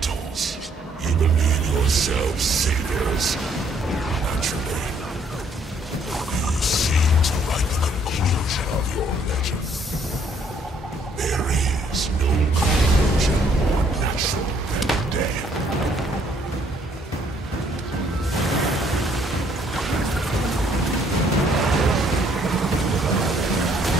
mortals. You believe yourselves saviors. Naturally. You seem to write the conclusion of your legend. There is no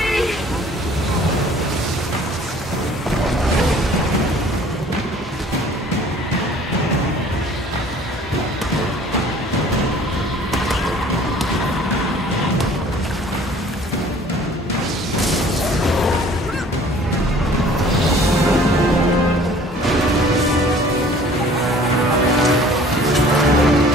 me!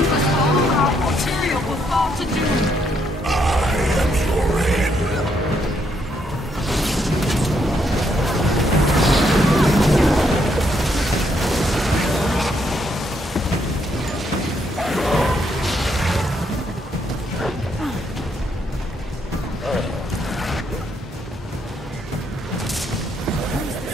All around material will fall to Dhuum. I am your end.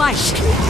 Light.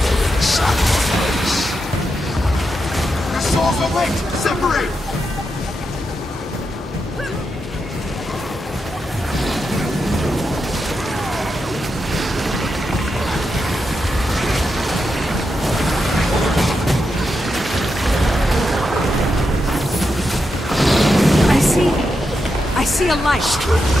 I see.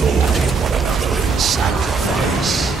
One another in sacrifice.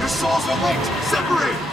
Your souls are linked! Separate!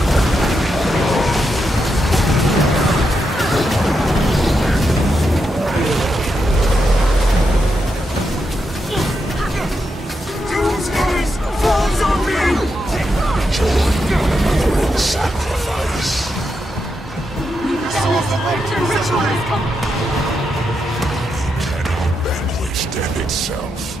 Cannot vanquish death itself.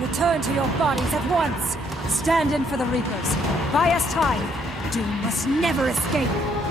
Return to your bodies at once. Stand in for the Reapers. Buy us time. Dhuum must never escape.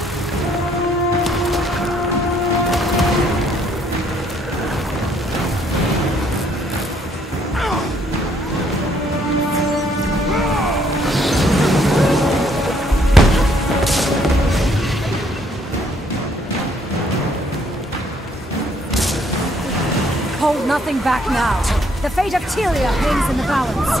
Hold nothing back now. The fate of Tyria hangs in the balance.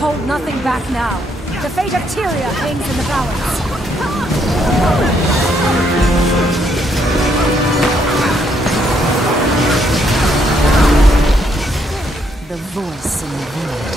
Hold nothing back now. The fate of Tyria hangs in the balance. The voice in the void.